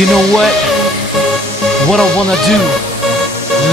You know what? What I wanna do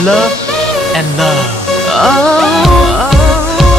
Love and love Oh,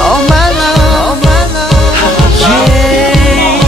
oh my love, oh my love. Yeah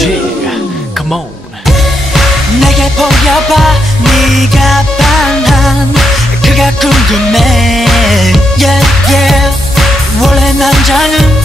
Yeah Come on 내게 보여봐 네가 반한 그가 궁금해 yeah, yeah. 원래 남자는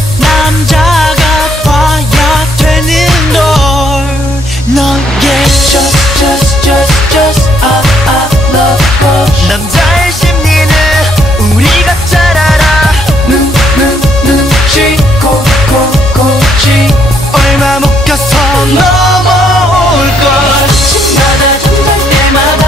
넘어올 걸 아침마다 잠잘 때마다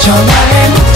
전화에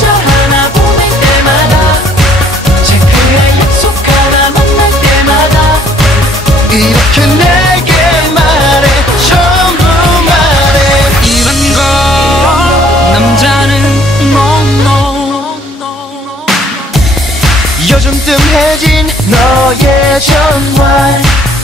쏟아진 너의 전화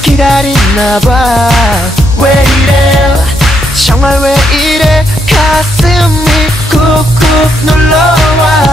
기다리나봐. 왜 이래? 정말 왜 이래? 가슴이 꾹꾹 눌러와.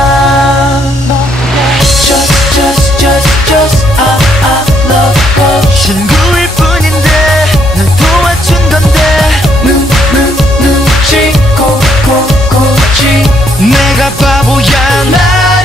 Just just just just I I love you 친구일 뿐인데 널 도와준 건데. 눈눈 눈치 코코코치 내가 바보야 나.